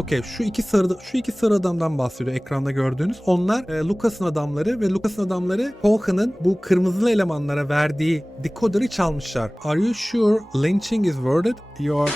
Okey şu iki sarı şu iki sarı adamdan bahsediyor ekranda gördüğünüz. Onlar e, Lucas'ın adamları ve Lucas'ın adamları Cohen'ın bu kırmızılı elemanlara verdiği decoder'ı çalmışlar. Are you sure lynching is worded? You are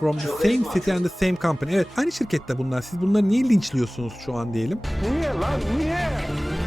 from the same city and the same company. Evet aynı şirkette bunlar. Siz bunları niye linçliyorsunuz şu an diyelim. Niye lan niye?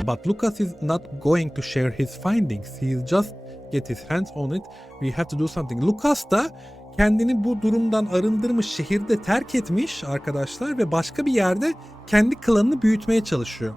But Lucas is not going to share his findings. He is just get his hands on it. We have to do something. Lucas da kendini bu durumdan arındırmış, şehirde terk etmiş arkadaşlar ve başka bir yerde kendi klanını büyütmeye çalışıyor.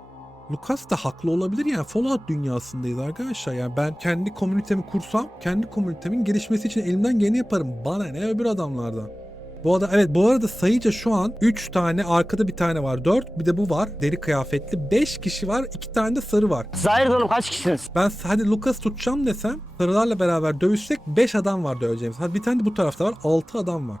Lucas da haklı olabilir yani Fallout dünyasındayız arkadaşlar. Yani ben kendi komünitemi kursam kendi komünitemin gelişmesi için elimden geleni yaparım. Bana ne öbür adamlardan. Bu arada evet bu arada sayıca şu an 3 tane arkada bir tane var 4 bir de bu var deri kıyafetli 5 kişi var 2 tane de sarı var. Zahir oğlum kaç kişisiniz? Ben hadi Lucas tutacağım desem sarılarla beraber dövüşsek 5 adam var döveceğimiz. Hadi bir tane de bu tarafta var 6 adam var.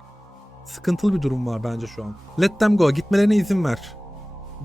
Sıkıntılı bir durum var bence şu an. Let them go gitmelerine izin ver.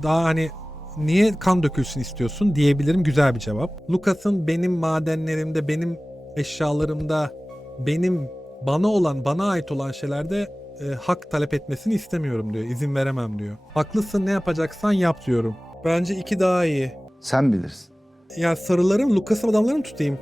Daha hani niye kan dökülsün istiyorsun diyebilirim güzel bir cevap. Lucas'ın benim madenlerimde, benim eşyalarımda, benim bana olan, bana ait olan şeylerde e, hak talep etmesini istemiyorum diyor. İzin veremem diyor. Haklısın ne yapacaksan yap diyorum. Bence iki daha iyi. Sen bilirsin. Ya sarıların Lucas'ın adamlarını tutayım?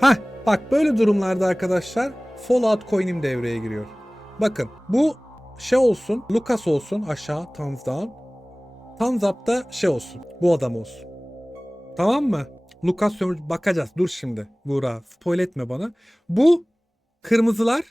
Heh bak böyle durumlarda arkadaşlar Fallout coin'im devreye giriyor. Bakın bu şey olsun Lucas olsun aşağı thumbs down. Thumbs up da şey olsun bu adam olsun. Tamam mı? Lucas bakacağız dur şimdi Buğra spoil etme bana. Bu kırmızılar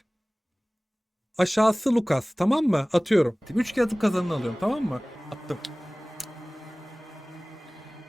aşağısı Lucas tamam mı? Atıyorum. 3 kere atıp kazanını alıyorum tamam mı? Attım.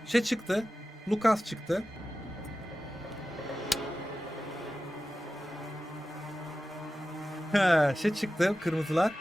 Şey çıktı. Lucas çıktı. He, şey çıktı kırmızılar.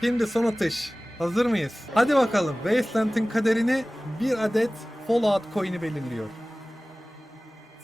Şimdi son atış. Hazır mıyız? Hadi bakalım. Wasteland'in kaderini bir adet Fallout coin'i belirliyor.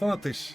Son atış.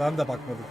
Ben de bakmadım.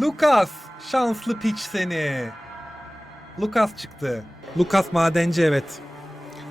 Lucas! Şanslı piç seni. Lucas çıktı. Lucas madenci evet.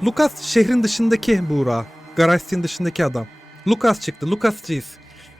Lucas şehrin dışındaki Buğra. Garajsin dışındaki adam. Lucas çıktı. Lucas'cıyız.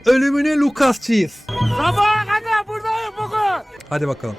Ölümüne Lucas'cıyız. Sabaha kadar buradayım bugün. Hadi bakalım.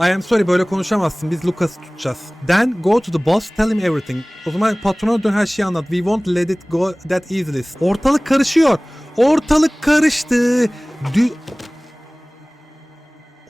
I am sorry böyle konuşamazsın. Biz Lucas'ı tutacağız. Then go to the boss, tell him everything. O zaman patrona dön her şeyi anlat. We won't let it go that easily. Ortalık karışıyor. Ortalık karıştı. Dü...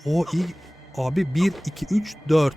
O iyi. Abi 1, 2, 3, 4.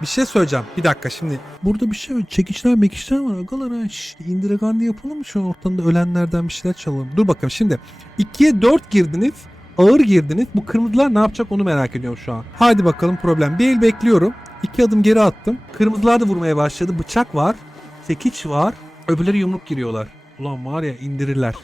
Bir şey söyleyeceğim. Bir dakika şimdi. Burada bir şey var. Çekişler mekişler var. Agalar ha. Şş, indiregandı yapalım mı şu ortamda ölenlerden bir şeyler çalalım. Dur bakalım şimdi. 2'ye 4 girdiniz. Ağır girdiniz. Bu kırmızılar ne yapacak onu merak ediyorum şu an. Hadi bakalım problem. Bir el bekliyorum. İki adım geri attım. Kırmızılar da vurmaya başladı. Bıçak var. Sekiç var. Öbürleri yumruk giriyorlar. Ulan var ya indirirler.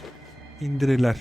İndirirler.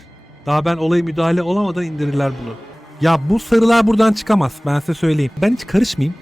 Daha ben olaya müdahale olamadan indirirler bunu. Ya bu sarılar buradan çıkamaz. Ben size söyleyeyim. Ben hiç karışmayayım.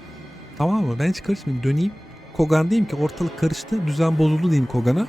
Tamam mı? Ben hiç karışmayayım. Döneyim. Kogan diyeyim ki ortalık karıştı. Düzen bozuldu diyeyim Kogan'a.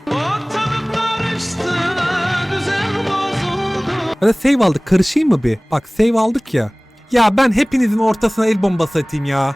Ya da save aldık. Karışayım mı bir? Bak save aldık ya. Ya ben hepinizin ortasına el bombası atayım ya.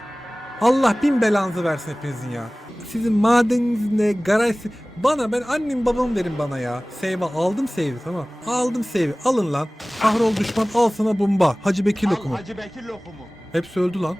Allah bin belanızı versin hepinizin ya. Sizin madeniniz ne, garaj... Bana ben annem babam verin bana ya. Save aldım save'i tamam. Aldım save'i. Alın lan. Kahrol düşman al sana bomba. Hacı Bekir lokumu. Hacı Bekir lokumu. Hepsi öldü lan.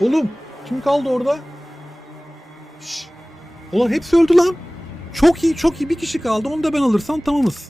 Oğlum kim kaldı orada? Şşş. Ulan hepsi öldü lan. Çok iyi çok iyi bir kişi kaldı. Onu da ben alırsam tamamız.